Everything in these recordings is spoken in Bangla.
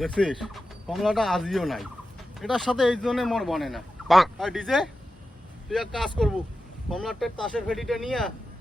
দেখছিস? কমলাটা আজিও নাই। এটার সাথে এই জন্য মোর বনে না। আর ডিজে তুই এক কাজ করব কমলাটার তাসের ফেটিটা নিয়ে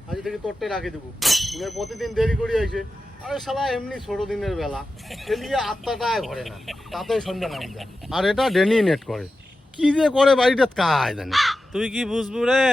আজ থেকে তোরটে রাখে দেবো। তুমি প্রতিদিন দেরি করে আইছে। আরে শালা এমনি ছোট দিনের বেলা। খেলিয়ে আত্মাটা ঘরে না। তাতেই সন্ধ্যা নাম যায়। আর এটা ডেনি নেট করে। কি যে করে বাড়িটা কাজ জানে। তুই কি বুঝবু রে?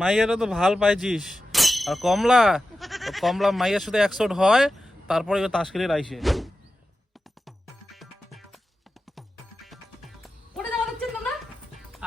মাইয়াটা তো ভালো পাইছিস। আর কমলা কমলা মাইয়ার সাথে একশোট হয় তারপরে তাস খেলে রাইছে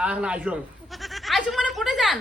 আর না আইসো আইসো মানে কোটে যান?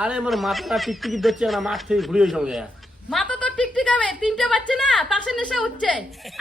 আরে আমার মাথাটা টিকটিকি দিচ্ছে না মাঠ থেকে ঘুরিয়ে সঙ্গে। মাথা তো টিকটিক হবে তিনটে বাচ্চা না তাসের নেশা হচ্ছে।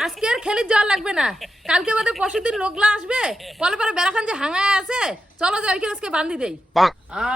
আজকে আর খেলে যাওয়া লাগবে না। কালকে বাদে পরশু দিন লোকলা আসবে পরে পরে বেড়াখান যে হাঙায় আছে চলো যে ওইখানে আজকে বান্ধি দেই।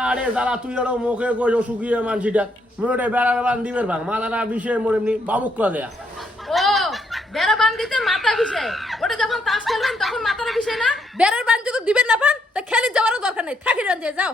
আরে দাদা তুই আরও মুখে কই শুকিয়ে মানছিটা। মুখে বেড়ার বান দিবের ভাগ মাথাটা বিষয়ে মরে এমনি বাবুক করে দেয়া। ও বেড়া বান দিতে মাথা বিষয় তাস খেলবেন তখন মাথার বিষয় না। বেড়ার বান যদি দিবেন না পান তা খেলে যাওয়ারও দরকার নেই। থাকি রঞ্জে যাও।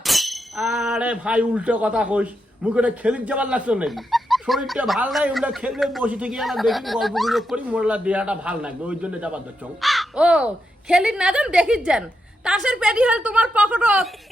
আরে ভাই উল্টো কথা কইস। মুখে খেলির যাবার লাগতো নাকি? শরীরটা ভালো নাই উল্টা খেলবে বসে থেকে আমরা দেখি গল্প গুজব করি মোরলা দেহাটা ভালো লাগবে ওই জন্য যাবার ধরছ ও খেলি না যান দেখিস যান। তাসের পেটি হল তোমার পকেট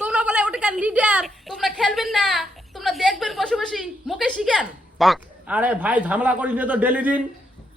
তোমরা বলে ওটাকার লিডার তোমরা খেলবেন না। তোমরা দেখবেন বসে বসে মুখে শিখেন। আরে ভাই ঝামেলা করিস না তো ডেলি দিন।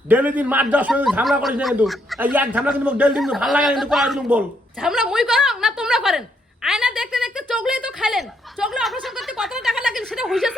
ডেলি দিন মাঠ দশ ঝামেলা করিস না কিন্তু। এই এক ঝামেলা কিন্তু ডেলি দিন ভালো লাগে কিন্তু কয় দিন বল। ঝামলা মুই করো না তোমরা করেন। আয়না দেখতে দেখতে চোখলেই তো খাইলেন। চোখলে অপারেশন করতে কত টাকা লাগে সেটা হইছে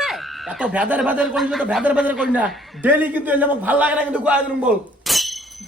এত ভেদের ভেদের করিস তো ভেদের ভেদের করিস না। ডেলি কিন্তু এলে আমাকে ভালো লাগে না কিন্তু কয় দিন বল।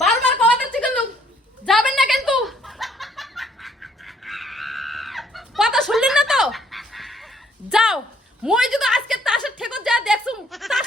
বারবার কওয়া দিচ্ছি কিন্তু। যাবেন না কিন্তু। কথা শুনলেন না তো? যাও। মই যদি আজকে তাসের ঠেকত যা দেখছুম তাসটা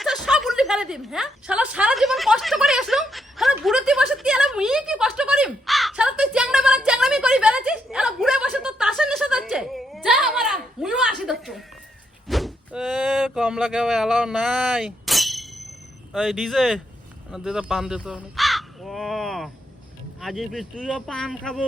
সব ফেলে দিম হ্যাঁ? শালা সারা জীবন কষ্ট করে আসলুম। শালা বুড়োতে বসে তুই এলা মুই কি কষ্ট করিম? শালা তুই চ্যাংড়া বেলা চ্যাংড়ামি করি বেড়াচ্ছিস? এলা বুড়ে বসে তো তাসের নেশা যাচ্ছে যা আমারা মুইও আসি দচ্ছু এ কমলা কেউ এলাও নাই। এই ডিজে দে তো পান দে তো। ও আজি কি তুইও পান খাব।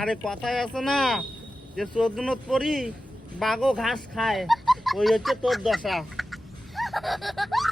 আরে কথাই আছে না যে চোদ্দনত পরি বাঘও ঘাস খায়। ওই হচ্ছে তোর দশা।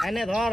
এনে ধর।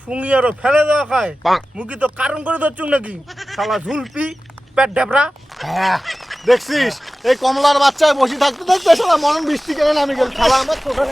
শুঙ্গি আরও ফেলে দেওয়া খায়। মুখি তো কারণ করে ধরছুম নাকি? শালা ঝুলপি পেট ডেবরা হ্যাঁ। দেখছিস? এই কমলার বাচ্চায় বসে থাকতে থাকতে শালা মরণ বৃষ্টি কেন নামে গেল। খালা আমার চোখে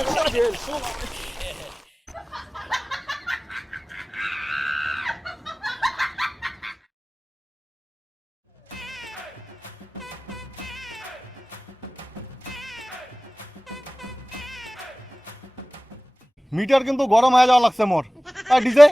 মিটার কিন্তু গরম হয়ে যাওয়া লাগছে মোর। আর ডিজে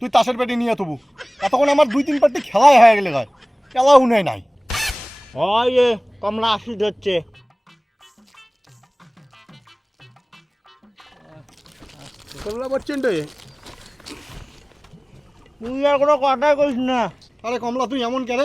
তুই তাসের পেটে নিয়ে তবু এতক্ষণ আমার দুই তিন পার্টি খেলাই হয়ে গেলে গায়। খেলা উনে নাই। হয় এ কমলা আসি ধরছে। কমলা পাচ্ছেন রে। তুই আর কোনো কথাই কইস না। আরে কমলা তুই এমন কেন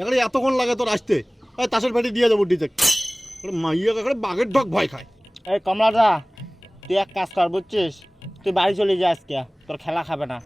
এখানে এতক্ষণ লাগে তোর আসতে। এই তাসের পেটে দিয়ে যাব ডিজে। মাইয়া কাকড়ে বাঘের ঢক ভয় খায়। এই কমলাদা তুই এক কাজ কর বুঝছিস? তুই বাড়ি চলে যা আজকে তোর খেলা খাবে না।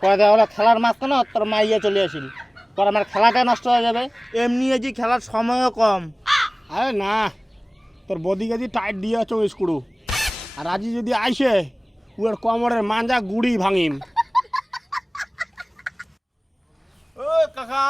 পরে দেখা হলো খেলার মাঝখানে তোর মাইয়া চলে আসিল। পরে আমার খেলাটা নষ্ট হয়ে যাবে। এমনি যে খেলার সময়ও কম। আরে না তোর বদি গাজি টাইট দিয়ে আছো স্ক্রু আর আজি যদি আইসে উয়ার কোমরের মাঞ্জা গুড়ি ভাঙিম। ও কাকা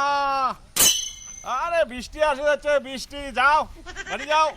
আরে বৃষ্টি আসে যাচ্ছে বৃষ্টি যাও বাড়ি যাও।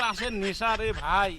টাসের রে ভাই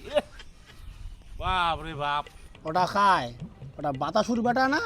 বাপ ওটা ওটা বাতাসুর বেটা না?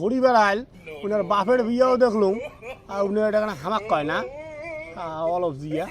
ঘুরি বেড়াইল, উনার বাপের বিয়েও দেখলুম, আর উনি হামাক কয় না? অলপ জিয়া।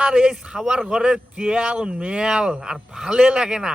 আর এই সাবার ঘরের কেয়াল মেল আর ভালে লাগে না।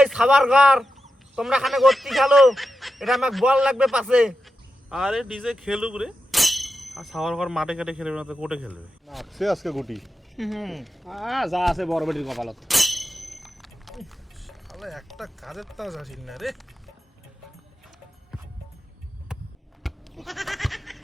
এই সাবার ঘর তোমরা খানে গত্তি খেলো। এটা আমাকে বল লাগবে পাশে আরে ডিজে খেলুক রে। আর সাওয়ার ঘর মাঠে ঘাটে খেলবে না তো কোটে খেলবে। সে আজকে গুটি। যা আছে বড় বেটির কপালত। একটা কাজের তাজ আসিল না রে।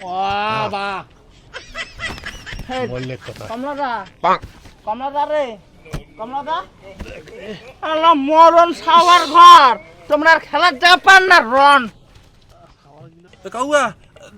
কথা কমলাদা। কমলাদা রে কমলাদা। মরণ সাওয়ার ঘর। তোমরা খেলার যা পান না রন। কাউয়া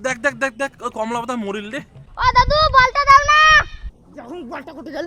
দেখ দেখ দেখ দেখ কমলা বোধহয় মরিল রে। ও দাদু বলটা দাও না। যখন বলটা করতে গেল?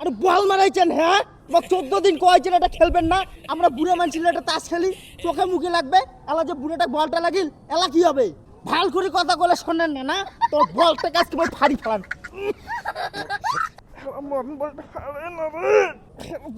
আরে বল মারাইছেন হ্যাঁ? বা চোদ্দ দিন কয়েছেন এটা খেলবেন না। আমরা বুড়ো মানুষ ছিল এটা তাস খেলি। চোখে মুখে লাগবে। এলা যে বুড়োটা বলটা লাগিল এলা কি হবে? ভালো করে কথা বলে শোনেন না না? তোর বলটা কাজকে বল ফাড়ি ফেলান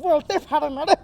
বলতে ফাড়ে না রে।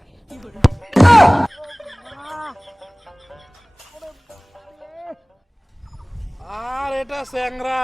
আর এটা স্যাংরা।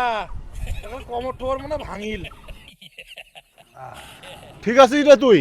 এখন কমর ঠোর মানে ভাঙিল। ঠিক আছে রে তুই?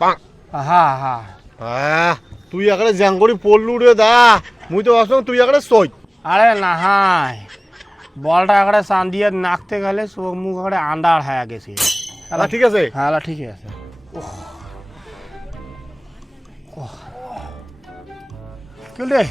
হ্যাঁ হ্যাঁ হ্যাঁ তুই এখানে জ্যাঙ্গরি পড়লু রে দা। মুই তো আসলাম তুই এখানে সই। আরে না হাই বলটা এখানে চান দিয়ে নাকতে গেলে চোখ মুখ এখানে আন্ডার হয়ে গেছে। আচ্ছা, ঠিক আছে? হ্যাঁ ঠিক আছে। কেলে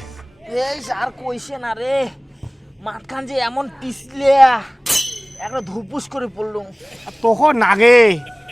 এই আর কইছে না রে মাঠখান যে এমন পিছলে একটা ধুপুস করে পড়লুম তখন নাগে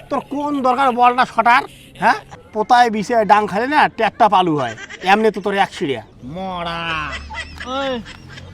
তোর কোন দরকার বলটা শটার হ্যাঁ? পোতায় বিষে ডাং খালে না ট্যাকটা পালু হয়। এমনি তো তোর এক সিঁড়িয়া। মরা।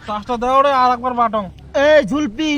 তাসটা দাও রে আর একবার বাটং। এই ঝুলপি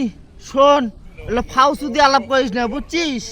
শোন এগুলো ফাউসু দিয়ে আলাপ করিস না বুঝছিস?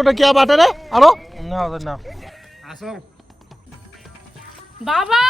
ওটা কে বাটে রে? আরও। না না। আসো। বাবা!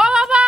ও বাবা!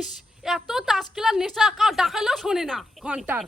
ইস এত তাস খেলার নেশা কাউ ডাকালেও শোনে না ঘণ্টার।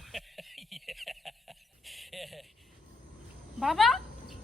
বাবা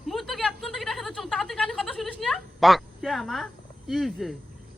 মুই তোকে এত থেকে দেখাতে চল তাতে কানে কথা শুনিস না? কে আমা কি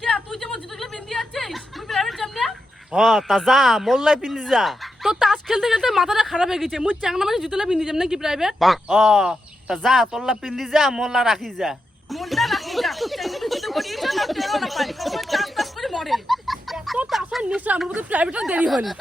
কে? তুই যেমন জুতোগুলো বিন্দি আছিস তুই প্রাইভেট যাম না। ও তা যা মোল্লাই পিন্দি যা। তো তাস খেলতে খেলতে মাথাটা খারাপ হয়ে গেছে। মুই চ্যাংনা মানে জুতোলা বিন্দি যাম না কি প্রাইভেট ও তা যা তোল্লা পিন্দি যা মোল্লা রাখি যা। মনটা রাখি যা। চ্যাংনা জুতো না টেরো না পাই ওই তাস তাস করে মরে। এত তাসের নেশা আমার মধ্যে প্রাইভেটে দেরি হয়নি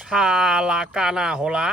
শালা কানা হলা।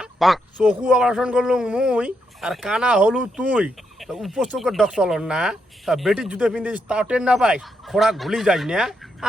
চকু অপারেশন করলুম মুই আর কানা হলু তুই। চোখের ডক চলন না। তা বেটির জুতো পিন্দিস তাও টেন না পাই খোড়া ঘুলি যাই না।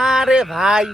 আরে ভাই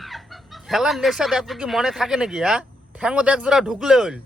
খেলার নেশা দেখ কি মনে থাকে নাকি হ্যাঁ? ঠ্যাঙ্গো দেখ জোড়া ঢুকলে হইল।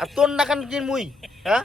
আর তোর নাকান কি মুই হ্যাঁ?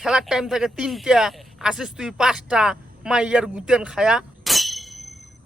খেলার টাইম থাকে তিনটা আসিস তুই পাঁচটা মাইয়ার গুতেন খায়া।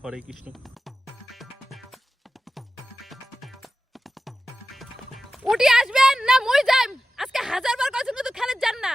হরে কৃষ্ণ। উঠি আসবেন না মই যাই আজকে হাজার বার কইছেন কিন্তু খেলে যান না।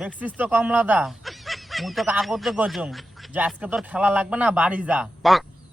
দেখছিস তো কমলাদা? মুই তোকে আগতে কচুং যে আজকে তোর খেলা লাগবে না বাড়ি যা।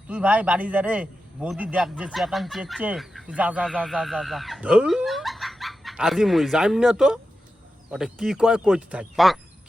তুই ভাই বাড়ি যা রে। বৌদি দেখ যে চেতান চেয়েছে তুই যা যা যা যা যা যা। আজি মুই যাইম না তো ওটা কি কয় কইতে থাক।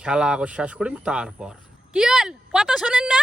খেলা আগর শেষ করিম তারপর। কি হল? কথা শোনেন না?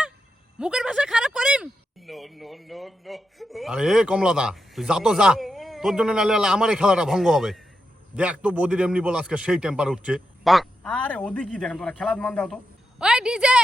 মুখের ভাষা খারাপ করিম? আরে এ কমলাদা তুই যা তো যা। তোর জন্য নালে আমার এই খেলাটা ভঙ্গ হবে। দেখ তো বদির এমনি বল আজকে সেই টেম্পার উঠছে। আরে ওদিক কি দেখেন তোরা খেলার মান দাও তো। ওই ডিজে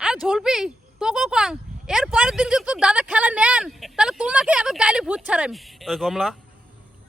আর ঝুলপি তোকে কং এর পরের দিন যদি তোর দাদা খেলা নেন তাহলে তোমাকে এত গালি ভূত ছাড়াম ওই কমলা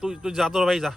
তুই তুই যা তোর ভাই যা।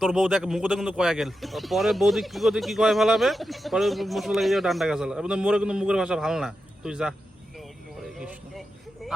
তোর বউ দেখ মুখতে কিন্তু কয়া গেল। পরে বৌদি কি করতে কি কয় ফেলাবে? পরে মুসুর লাগে যাবে ডান্ডা গাছাল এবং মোরে কিন্তু মুখের ভাষা ভালো না। তুই যা।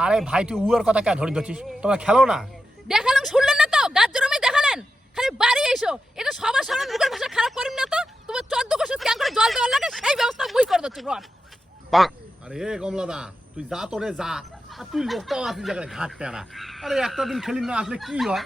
আরে ভাই তুই উয়ার কথা কে ধরে দিচ্ছিস তোমরা খেলো না? দেখালাম শুনলেন জরমে খালি বাড়ি এসো। এটা সবার সামনে মুখের ভাষা খারাপ করিম না তো? তোমার চোদ্দ কোষে ক্যান করে জল দেওয়ার লাগে সেই ব্যবস্থা মুই করে দিচ্ছি রন। আরে এ কমলাদা তুই যা তোরে যা আর তুই লোকটাও ঘাট টেরা। আরে একটা দিন খেলি না আসলে কি হয়?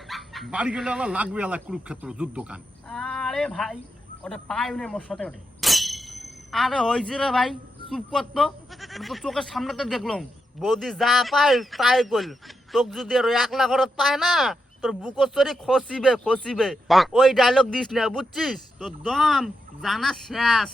বাড়ি গেলে আমার লাগবে আলা কুরুক্ষেত্র যুদ্ধ কান। আরে ভাই ওটা পায় উনি মোর সাথে ওঠে। আরে হয়েছে রে ভাই চুপ কর তো। তো চোখের সামনেতে দেখলাম। বৌদি যা পায় তাই কল তোক যদি একলা ঘরত পায় না তোর বুকর চরি খসিবে খসিবে। ওই ডায়লগ দিস না বুঝছিস? তোর দম জানা শেষ।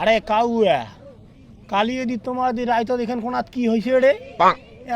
আরে কাউয়া কালি যদি তোমার দি রায়ত এখান কোনাত কি হয়েছে রে?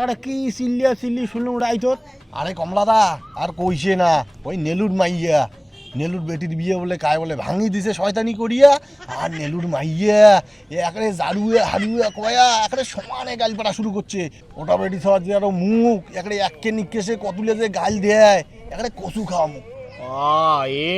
একটা কি সিল্লিয়া চিল্লি শুনলাম রাইতত আরে কমলাদা আর কইছে না ওই নেলুর মাইয়া। নেলুর বেটির বিয়ে বলে কায় বলে ভাঙি দিছে শয়তানি করিয়া আর নেলুর মাইয়া একারে জারুয়ে হারুয়ে কয়া একারে সমানে গাল পাড়া শুরু করছে। ওটা বেটি সবার যে আরও মুখ একারে একে নিকেশে কতুলে যে গাল দেয় একারে কচু খাওয়া মুখ।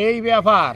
এই ব্যাপার।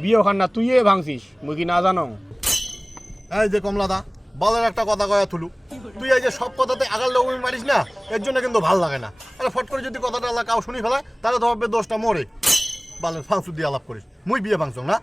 বিয়ে ওখান না তুই ভাঙছিস মুই কি না জানো? এই যে কমলাদা বলের একটা কথা কয়া থুলু। তুই এই যে সব কথাতে আগাল লোক মারিস না এর জন্য কিন্তু ভালো লাগে না। আরে ফট করে যদি কথাটা আল্লাহ কাউ শুনি ফেলায় তাহলে তো হবে দোষটা মরে। বালের ফাংসু দিয়ে আলাপ করিস। মুই বিয়ে ভাঙছ না।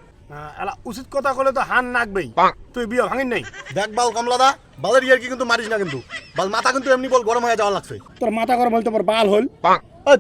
এলা উচিত কথা কলে তো হান নাকবেই তুই বিয়ে ভাঙিন নাই? দেখ বাল কমলাদা বালের ইয়ার কি কিন্তু মারিস না কিন্তু। বাল মাথা কিন্তু এমনি বল গরম হয়ে যাওয়া লাগছে। তোর মাথা গরম হল তোমার বাল হল।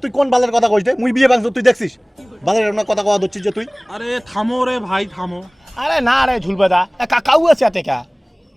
তুই কোন বালের কথা কইস রে? মুই বিয়ে ভাঙছ তুই দেখছিস? বালের এমন কথা কওয়া ধরছিস যে তুই। আরে থামো রে ভাই থামো। আরে না রে ঝুলবেদা কাউ আছে এতে কা।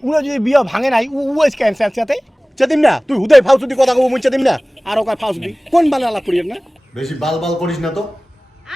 উড়ে যদি বিয়ে ভাঙে নাই উ উ আছে ক্যান্সার আছে চেতিম না? তুই হুদাই ফাউসুদি কথা কব মুই চেতিম না। আর ওকার ফাউস দি কোন বালে আলাপ করিয়েন না? বেশি বাল বাল করিস না তো।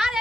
আর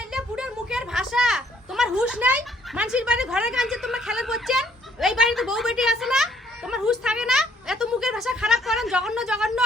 ভাষা তোমার হুশ নাই? মানসির বাড়ির ঘরে কাঞ্চে তোমরা খেলা করছেন? এই বাড়িতে বউ বেটি আছে না? তোমার হুশ থাকে না? এত মুখের ভাষা খারাপ করেন, জঘন্য জঘন্য।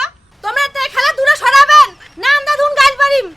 তোমরা তো খেলা দূরে সরাবেন। না আমরা ধুন গাছ পারিম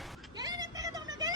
উঠে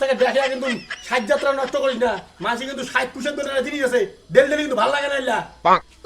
থেকে দেখে কিন্তু সাত যাত্রা নষ্ট করিস না। মাসি কিন্তু ষাট কুশের দোকানে জিনিস আছে। ডেলি কিন্তু ভালো লাগে না এলা।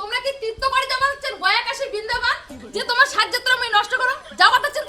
তোমরা কি তীর্থ করে জমা হচ্ছেন গয়া কাশি বৃন্দাবন? যে তোমার সাজ্জাত্রা আমি নষ্ট করো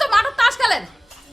তো মাঠের তাস খেলেন।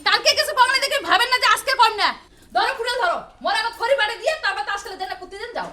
কালকে কিছু দেখে ভাবেন না যে আজকে কম না। ধরো কুড়ে ধরো মনে আমার খড়ি বাড়ি দিয়ে তারপর তাস খেলে প্রতিদিন যাও।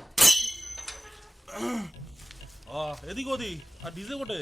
এদিক ওদিক। আর ডিজে কোটে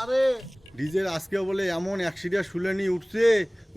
আরে ডিজের আজকে বলে এমন অ্যাক্সিডেন্ট শুলেনি উঠছে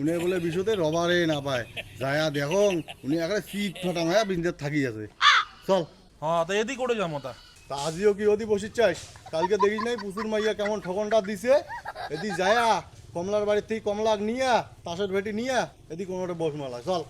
উনি বলে বিশতে রবারে না পায়। যায়া দেখো উনি একটা সিট ফাটা মায়া বিন্দের থাকি আছে। চল। হ্যাঁ তো এদিক ওটে যাব তা। তা আজিও কি ওদি বসিস চাস? কালকে দেখিস নাই পুকুর মাইয়া কেমন ঠকনটা দিছে? এদি যায়া কমলার বাড়ির থেকে কমলা নিয়া তাসের ভেটি নিয়া এদি কোনোটা বসমালা চল।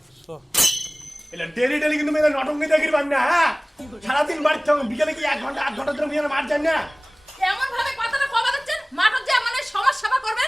এলা ডেলি ডেলি কিন্তু মেয়েরা নাটক দেখি পান না হ্যাঁ? সারাদিন বাড়িতে থাকুন বিকেলে কি এক ঘণ্টা আধ ঘণ্টা ধরে মেয়েরা মার যান না? এমন ভাবে কথাটা কবা দিচ্ছেন মাঠের যে মানে সমাজ সেবা করবেন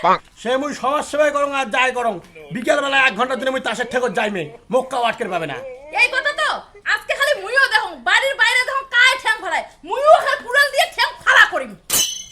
সে মুই সমাজ সেবাই করং আর যাই করং। বিকেল বেলা এক ঘণ্টা দিনে মুই তাসের ঠেকত যাই মে মক্কা আটকে পাবে না। এই কথা তো? আজকে খালি মুইও দেখো বাড়ির বাইরে দেখো কায় ঠ্যাং ফেলায়। মুইও খালি কুড়াল দিয়ে ঠ্যাং ফালা করিম।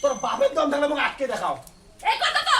তোর বাপের দম থাকলে মুখ আটকে দেখাও। এই কথা তো?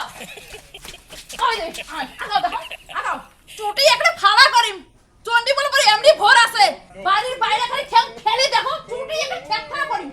ওই যে আয়, আগাও দেখো আগাও। চটি একটা ফালা করিম। চন্ডি বলে পরে এমনি ভোর আছে। বাড়ির বাইরে খালি ঠ্যাং ফেলে দেখো চুটি একটা ঠ্যাং ফালা করিম।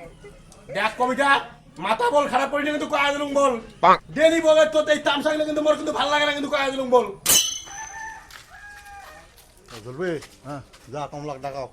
দেখ কবিতা মাথা বল খারাপ করিলে কিন্তু কয়া দিলুম বল? ডেলি বলে তো এই তামসাগলে কিন্তু মোর কিন্তু ভালো লাগে না কিন্তু কয়া দিলুম বল? চলবে হ্যাঁ যা কমলাক ডাকাও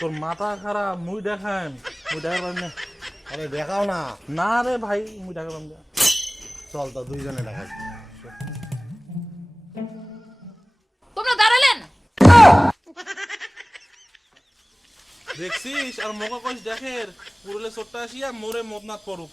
তোর মাথা খারাপ মুই দেখান মুই দেখা পারি না আরে দেখাও না। না রে ভাই মুই দেখা পারি না চল তো দুইজনে দেখাই। দেখছিস আর মোকা কইস দেখের পুরুলে চোটটা আসিয়া মোরে মদনাথ পড়ুক।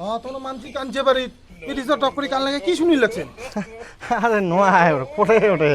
হ্যাঁ তোমরা মানছি কানছে পারি পিটিসা টক করে কান লাগে কি শুনি লাগছেন আরে নোয়ায় পড়ে ওঠে।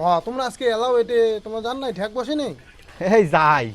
হ্যাঁ তোমরা আজকে এলাও এটে তোমরা জান নাই ঠেক বসে নেই? এই যাই।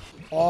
ও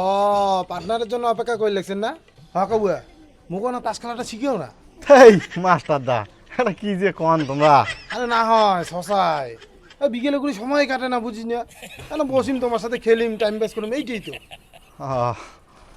পার্টনারের জন্য অপেক্ষা করে লাগছেন না? হ্যাঁ কাবুয়া মুখো না তাস খেলাটা শিখিও না? এই মাস্টার দা এটা কি যে কন তোমরা? আরে না হয় বিকেলে করে সময় কাটে না বুঝিস না? কেন বসিম তোমার সাথে খেলিম টাইম পাস করিম এইটাই তো।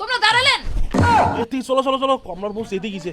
তোমরা দাঁড়ালেন? এদিক চলো চলো চলো কমলার বউ সেদিক গেছে।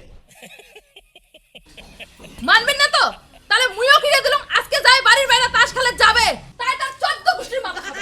মানবেন না তো? তাহলে মুইও কিনে দিলাম আজকে যাই বাড়ির বাইরে তাস খেলে যাবে। তাই তার চোদ্দ গোষ্ঠীর মাথা খাবে।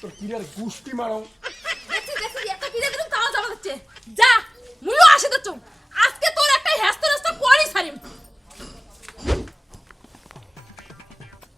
তোর কিরার গুষ্টি মারো? দেখছি দেখছি এত কিনে দিলাম তাও যাওয়া হচ্ছে যা মুইও আসি তো আজকে তোর একটা হ্যাস্ত রাস্তা পরই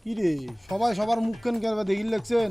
কি রে সবাই সবার মুখ কেন কেন দেখি লাগছেন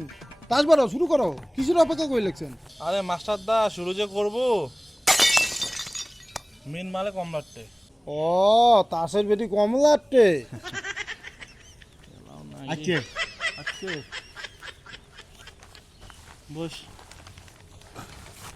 তাস বারো শুরু করো। কিছুর অপেক্ষা করে লাগছেন আরে মাস্টার দা শুরু যে করব। মেন মালে কমলারটে ও তাসের বেটি কমলাটে আচ্ছা বস।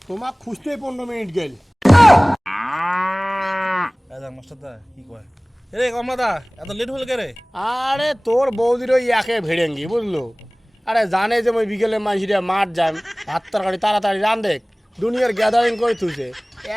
তোমার খুঁজতে পনেরো মিনিট গেল। এই দেখ মাস্টার দা কি কয়? রে কমলা দা এত লেট হল রে আরে তোর বৌদির ওই একে ভেড়েঙ্গি বুঝলো? আরে জানে যে ওই বিকেলে মানুষরা মাঠ যান ভাত তরকারি তাড়াতাড়ি রান দেখ দুনিয়ার গ্যাদারিং করে তুইছে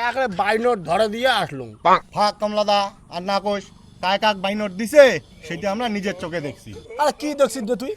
একরে বাইনোট ধরে দিয়ে আসলুম। ফাঁক কমলাদা আর না কোষ কায় কাক বাইনোট দিছে সেটা আমরা নিজের চোখে দেখছি। আরে কি দেখছিস রে তুই?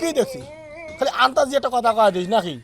কি দেখছিস? খালি আন্তাজি একটা কথা কয়া দিস নাকি?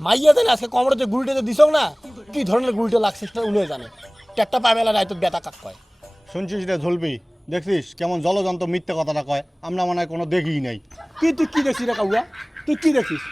মাইয়া দেন আজকে কমরে যে গুলিটা দিছ না কি ধরনের গুলিটা লাগছে সেটা উনি জানে। টেকটা পাবেলা রায় তো বেতা কাক কয়। শুনছিস রে ঝলবি? দেখছিস? কেমন জলযন্ত্র মিথ্যে কথাটা কয়। আমরা মনে হয় কোনো দেখিই নাই। কি তুই কি দেখছিস রে কাউয়া? তুই কি দেখছিস?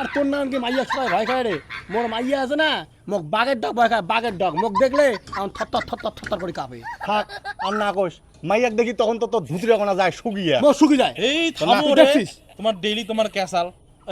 আর তোর নামকে মাইয়া সবাই ভয় খায় রে? মোর মাইয়া আছে না মোক বাঘের ডগ ভয় খায় বাঘের ডগ। মোক দেখলে আমার থর থর থর করে কাঁপে। থাক আর না কোষ মাইয়াক দেখি তখন তো তোর ধুতরে কোনা যায় শুকিয়ে। মোর শুকি যায়। এই থামো রে। দেখছিস? তোমার ডেইলি তোমার ক্যাসাল।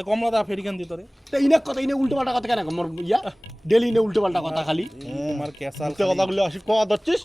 কমলা দা ফেরিকান দিত রে তো ইনে কথা ইনে উল্টো পাল্টা কথা কেন? মোর ইয়া ডেলি ইনে উল্টো পাল্টা কথা খালি। তোমার ক্যাসাল মিথ্যে কথাগুলো আসি কয়া ধরছিস?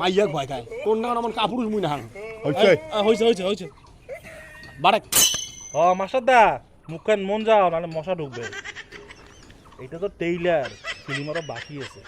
মাইয়াক ভয় খায়। তোর নাম আমার কাপুরুষ মুই না হান। হচ্ছে হয়েছে হয়েছে হয়েছে বাড়ে। ও মাস্টার দা মুখখান মন যাও নাহলে মশা ঢুকবে। এটা তো টেইলার ফিল্ম আরও বাকি আছে।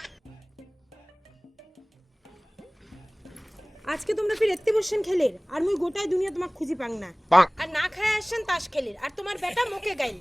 আজকে তোমরা ফির এত্তে বসছেন খেলের। আর মুই গোটাই দুনিয়া তোমাক খুঁজি পাং না। আর না খায় আসছেন তাস খেলের। আর তোমার বেটা মোকে গাইল।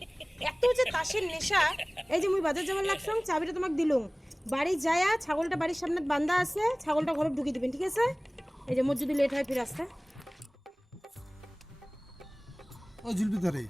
এত যে তাসের নেশা। এই যে মুই বাজার যাবার লাগছং চাবিটা তোমাক দিলুম বাড়ি যায়া ছাগলটা বাড়ির সামনে বান্ধা আছে ছাগলটা ঘরে ঢুকিয়ে দিবেন ঠিক আছে? এই যে মোর যদি লেট হয় ফির আসতে ও ঝুলপি রে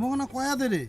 মোক না কয়া দে রে।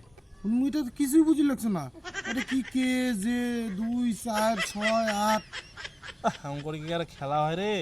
মুই তো কিছুই বুঝি লাগছে না। এটা কি কে যে দুই চার ছয় আট? করে কি আর খেলা হয় রে?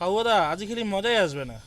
কাউয়া দা আজ খেলি মজাই আসবে না।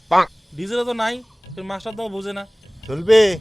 ডিজেলে তো নাই তোর মাস্টার দাও বোঝে না। চলবে।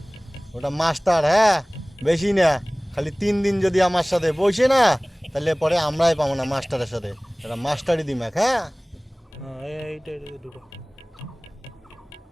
ওটা মাস্টার হ্যাঁ? বেশি না। খালি তিন দিন যদি আমার সাথে বসে না তাহলে পরে আমরাই পাবো না মাস্টারের সাথে। এটা মাস্টারই দিমাক হ্যাঁ? হ্যাঁ, এই- এইটা এইটা দুটো।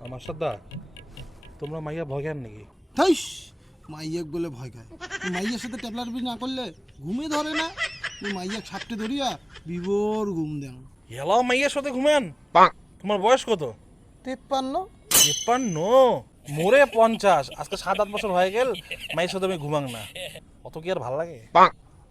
মাস্টার দা তোমরা মাইয়া ভয় খান নাকি? থাইস মাইয়াক বলে ভয় খায়। মাইয়ার সাথে ট্যাবলার না করলে ঘুমে ধরে না? তুই মাইয়াক ছাপটে ধরিয়া বিভোর ঘুম দেন এলাও মাইয়ার সাথে ঘুমেন। তোমার বয়স কত? তেপ্পান্ন। তিপ্পান্ন? মোরে পঞ্চাশ। আজকে সাত আট বছর হয়ে গেল মায়ের সাথে আমি ঘুমাং না। অত কি আর ভালো লাগে?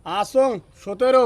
আসং সতেরো।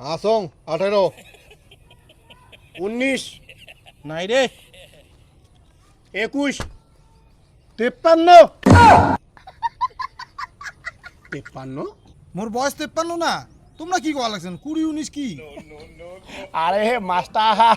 আসং আঠেরো। উনিশ। নাই রে। একুশ। তেপ্পান্ন। তেপ্পান্ন? মোর বয়স তেপ্পান্ন না? তোমরা কি কয়া লাগছেন কুড়ি উনিশ কি? আরে হে মাস্টার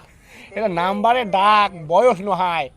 এটা নাম্বারে ডাক বয়স নহায়।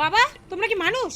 বাবা তোমরা কি মানুষ?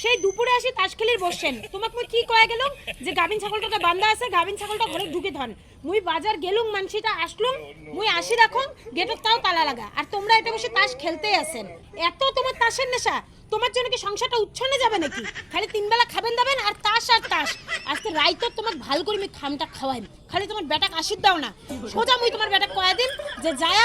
সেই দুপুরে আসি তাস খেলির বসছেন। তোমাকে মুই কি কয়ে গেলুম যে গাভিন ছাগলটাকে বান্ধা আছে গাভিন ছাগলটা ঘরে ঢুকে ধন মুই বাজার গেলুম মানসিটা আসলুম মুই আসি রাখুন গেটত তাও তালা লাগা। আর তোমরা এটা বসে তাস খেলতে আসেন এত তোমার তাসের নেশা তোমার জন্য কি সংসারটা উচ্ছন্নে যাবে নাকি? খালি তিন বেলা খাবেন দাবেন আর তাস আর তাস। আজকে রাইতো তোমাক ভালো করে খামটা খাওয়াই খালি তোমার বেটাক আশীর দাও না। সোজা মুই তোমার বেটাক কয়া দিন যে, যায়া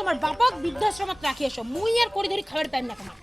তোমার বাপক বৃদ্ধাশ্রমত রাখি এসো। মুই আর করি ধরি খাবার পাইম না তোমার।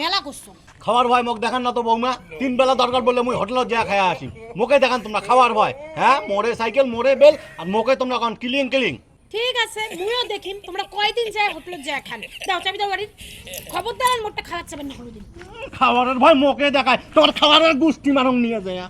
মেলা করছ। খাওয়ার ভয় মোক দেখান না তো বৌমা। তিন বেলা দরকার বললে মুই হোটেলত যা খাই আসি। মুখে দেখান তোমরা, খাওয়ার ভয়। হ্যাঁ মোরে সাইকেল, মোরে বেল, আর মুখে তোমরা এখন কিলিং কিলিং। ঠিক আছে মুইও দেখিম তোমরা কয়দিন যায় হোটেলে যায় খান দাও চাবি দাও বাড়ির খবরদার আর মোটটা খাওয়ার চাবেন না কোনোদিন খাওয়ারের ভয় মোকে দেখায় তোমার খাওয়ারের গুষ্টি মারং নিয়ে যায়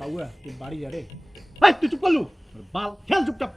কাউয়া তুই বাড়ি যা রে ভাই তুই চুপ করলু বাল খেল চুপচাপ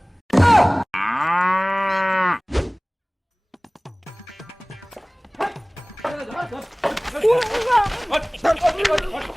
এই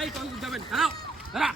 এই পালে কল দিতে যাবেন, দাঁড়া।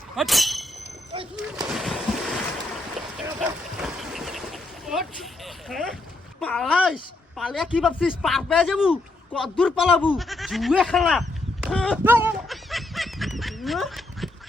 পালাইস, পালিয়া কি ভাবছিস? পার পেয়ে যাবু কদ্দূর পালাবু, জুয়ে খেলা।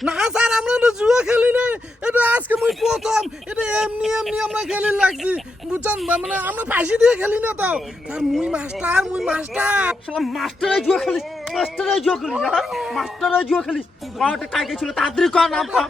না স্যার আমরা তো জুয়া খেলি না এটা আজকে মুই প্রথম। এটা এমনি এমনি আমরা খেলি লাগছি। বুঝছেন? মানে আমরা পাশি দিয়ে খেলি না তাও স্যার মুই মাস্টার মুই মাস্টার। শালা মাস্টারে জুয়া খেলিস মাস্টারে জুয়া খেলিস হ্যাঁ? মাস্টারে জুয়া খেলিস। কটা কাকে ছিল? তাড়াতাড়ি কর নাম কর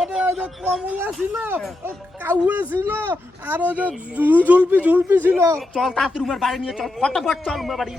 ওটা যে কমলা ছিল কাউয়ে ছিল আর ওই যে ঝুল ঝুলপি ঝুলপি ছিল। চল তাড়াতাড়ি রুমের বাড়ি নিয়ে চল ফটাফট চল রুমের বাড়ি।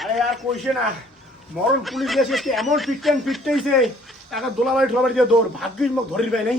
আরে আর কইছে না মরণ পুলিশ এসে কি এমন পিটতেন পিটতেইছে টাকা দোলাবাড়ি ঠোলাবাড়ি দিয়ে দৌড় ভাগ্যিস মোক ধরির পাই নাই।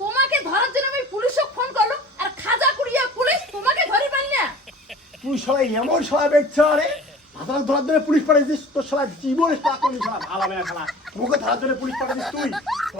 তোমাকে ধরার জন্য আমি পুলিশকে ফোন করল আর খাজা কুড়িয়া পুলিশ তোমাকে ধরে পাই না। তুই সবাই এমন সবাই বেচছ আরে? ভাতার ধরার জন্য পুলিশ পাঠাইছিস তোর সবাই জীবন পাকনি সবাই ভালো হবে না খেলা মুখে ধরার জন্য পুলিশ পাঠাইছিস তুই?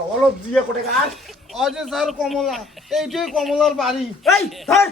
অলপ দিয়ে কোটে গাছ ওই যে স্যার কমলা এইটাই কমলার বাড়ি। এই ধর!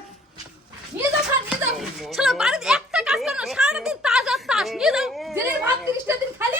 নিয়ে যাও স্যার নিয়ে যাও। শালা বাড়িতে একটা মাস নিয়ে যাও। জেলের ভাত তিরিশটা দিন খালি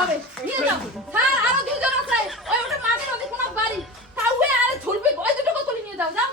হবে। নিয়ে যাও। স্যার আরও দুজন আছে। ওই ওটা মাঝে মাঝে কোন বাড়ি। কাউকে আরে ধরবে ওই দুটোকে তুলে নিয়ে যাও। যাও।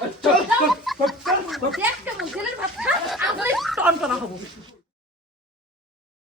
দেখ জেলের ভাত খা আমি টন টনা হব।